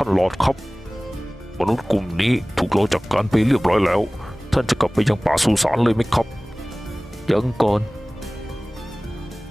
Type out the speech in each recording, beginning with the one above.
ท่านหลอดครับ มนุษย์กลุ่มนี้ถูกเราจัดการไปเรียบร้อยแล้ว ท่านจะกลับไปยังป่าสุสานเลยไหมครับ ยังก่อน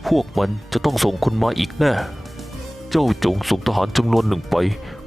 พวกมันจะต้องส่งคนมาอีกแน่ เจ้าจงส่งทหารจำนวนหนึ่งไป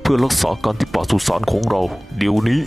เพื่อรักษาการที่ป่าสุสานของเรา เดี๋ยวนี้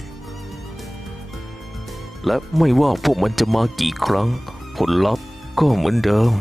และไม่ว่าพวกมันจะมากี่ครั้ง ผลลัพธ์ก็เหมือนเดิม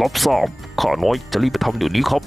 รับทราบข้าน้อยจะรีบไปทำเดี๋ยวนี้ครับ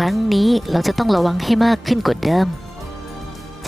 รั้งนี้เราจะต้องระวังให้มากขึ้นกว่าเดิม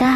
จ้า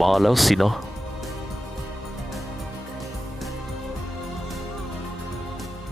มาแล้วสินะ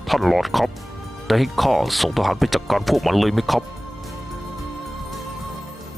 ท่านหลอดครับ ได้ให้ข้าส่งทหารไปจัดการพวกมันเลยไหมครับ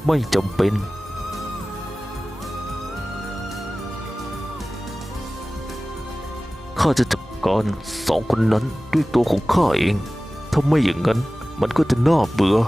ไม่จำเป็นาจะจัดการสองคนนั้นด้วยตัวของข้าเอง ถ้าไม่อย่างนั้นมันก็จะน่าเบื่อ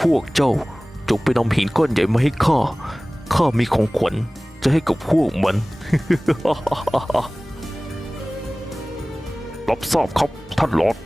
พวกเจ้าจงไปนำหินก้อนใหญ่มาให้ข้า ข้ามีของขวัญจะให้กับพวกมัน รับทราบครับท่านหลอด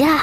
ย่า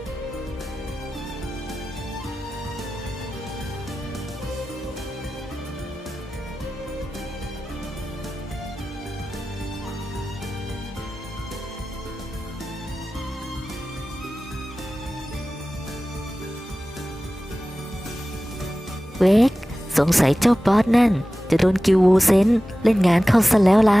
เวกสงสัยเจ้าบอสนั่น จะโดนกิววูเซนเล่นงานเข้าซะแล้วละ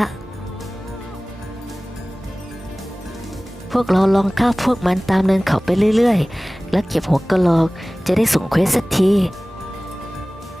พวกเราลองฆ่าพวกมันตามเนินเขาไปเรื่อยๆ แล้วเก็บหัวกะโหลกจะได้ส่งเควสสักที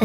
เอ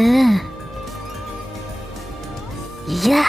อย่า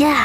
ย่า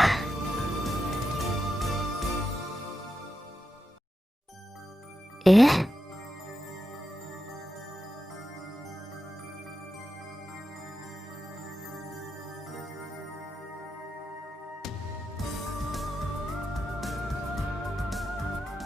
เอ๊ะ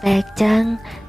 แปลกจัง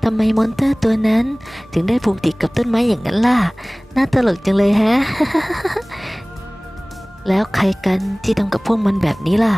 ทำไมมอนเตอร์ตัวนั้น ถึงได้ผูกติดกับต้นไม้อย่างนั้นล่ะ น่าตลกจังเลยฮะ แล้วใครกันที่ทำกับพวกมันแบบนี้ล่ะ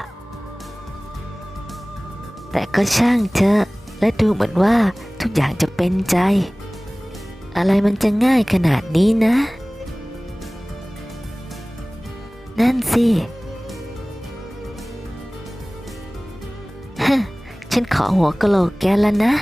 แต่ก็ช่างเถอะ และดูเหมือนว่าทุกอย่างจะเป็นใจ อะไรมันจะง่ายขนาดนี้นะ นั่นสิ ฉันขอหัวกะโหลกแกแล้วนะ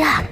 ยาก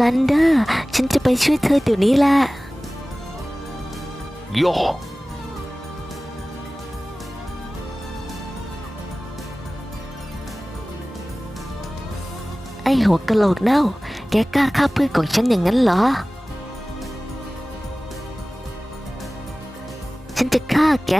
ลันเดอร์ฉันจะไปช่วยเธอเดี๋ยวนี้ละย่อไอหัวกะโหลกเน่า แกกล้าฆ่าเพื่อนของฉันอย่างนั้นเหรอ ฉันจะฆ่าแก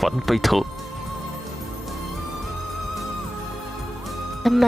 ฝันไปเถอะ ทำไม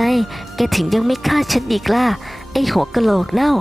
แกถึงยังไม่ฆ่าฉันอีกล่ะ ไอหัวกะโหลกเน่า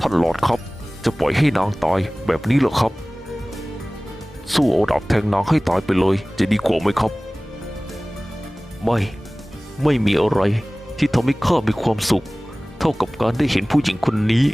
ท่านหลอดครับ จะปล่อยให้นางตายแบบนี้เหรอครับ สู้เอาดาบแทงนางให้ตายไปเลย จะดีกว่าไหมครับ ไม่ ไม่มีอะไรที่ทำให้ข้ามีความสุข เท่ากับการได้เห็นผู้หญิงคนนี้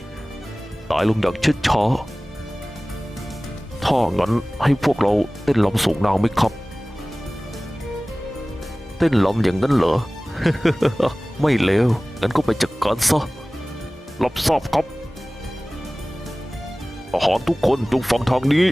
ตายลงอย่างช้าถ้างั้นให้พวกเราเต้นลำสูงนางไหมครับ เต้นลำอย่างนั้นเหรอ ไม่เลวงั้นก็ไปจัดกการซะรับทราบครับอาหารทุกคนจงฟังทางนี้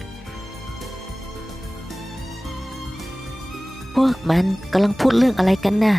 พวกมันกำลังพูดเรื่องอะไรกันน่ะ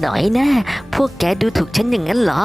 หน่อยน่พวกแกดูถูกฉันอย่างนั้นเหรอ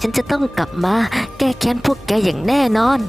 ฉันจะต้องกลับมาแก้แค้นพวกแกอย่างแน่นอน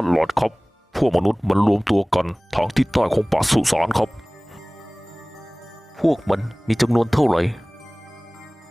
ท่านหลอดครับ พวกมนุษย์มันรวมตัวกันทางทิศใต้ของป่าสุสานครับ พวกมันมีจำนวนเท่าไหร่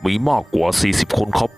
มีมากกว่า 40 คนครับ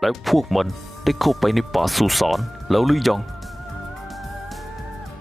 และพวกมันได้เข้าไปในป่าสุสานแล้วหรือยัง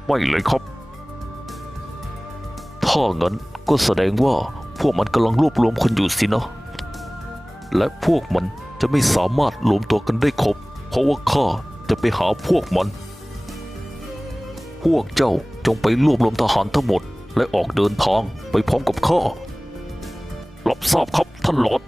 ไม่เลยครับ ถ้างั้นก็แสดงว่าพวกมันกำลังรวบรวมคนอยู่สินะและพวกมันจะไม่สามารถรวมตัวกันได้ครบ เพราะว่าข้า จะไปหาพวกมัน พวกเจ้าจงไปรวบรวมทหารทั้งหมด และออกเดินทางไปพร้อมกับข้ารับทราบครับท่านหลอด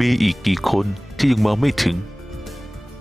มีอีกกี่คนที่ยังมาไม่ถึง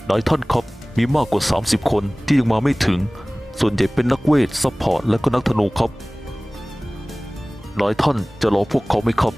นายท่านครับมีมากกว่า 30 คนที่ยังมาไม่ถึง ส่วนใหญ่เป็นนักเวทซัพพอร์ตและก็นักธนูครับนายท่านจะรอพวกเขาไหมครับ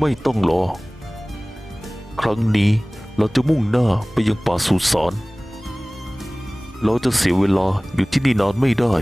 ไม่ต้องรอ ครั้งนี้เราจะมุ่งหน้าไปยังป่าสุสานเราจะเสียเวลาอยู่ที่นี่นานไม่ได้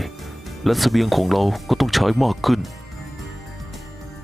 และเสบียงของเราก็ต้องใช้มากขึ้น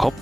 ครับ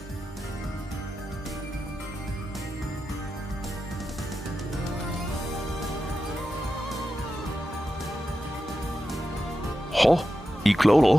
ฮะ อีกแล้วเหรอ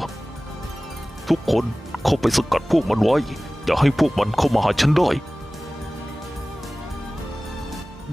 ทุกคนเข้าไปสกัดพวกมันไว้ อย่าให้พวกมันเข้ามาหาฉันได้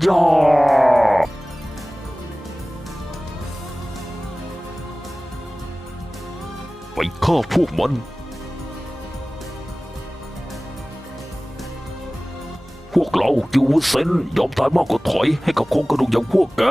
ย่าไปฆ่าพวกมัน พวกเรากิวเซนยอมตายมากกว่าถอยให้กับโครงกระดูกอย่างพวกแก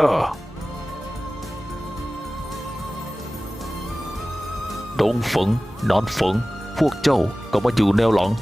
ดงฝงนอนฝงพวกเจ้าก็มาอยู่แนวหลัง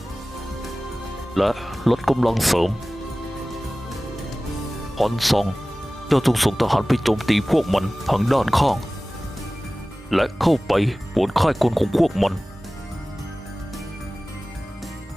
และลดกำลังเสริมฮอนซอง เจ้าจงส่งทหารไปโจมตีพวกมันทางด้านข้าง และเข้าไปปวนค่ายคนของพวกมัน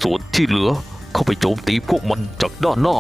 ส่วนที่เหลือเข้าไปโจมตีพวกมันจากด้านหน้า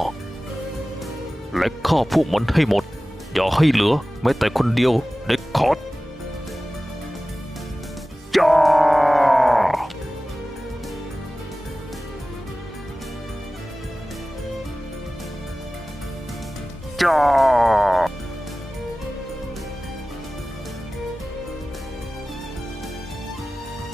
และฆ่าพวกมันให้หมด อย่าให้เหลือแม้แต่คนเดียวเด็ดขาด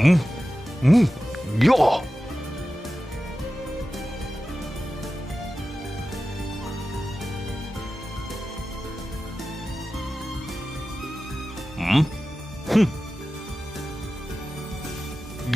อืมอืมย่ออืม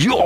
ย่อ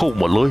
เข้ามาเลย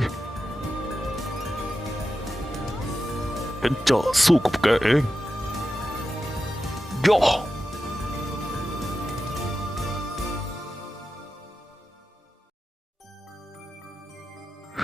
ฉันจะสู้กับแกเองย่อ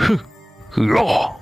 ฮึย่อ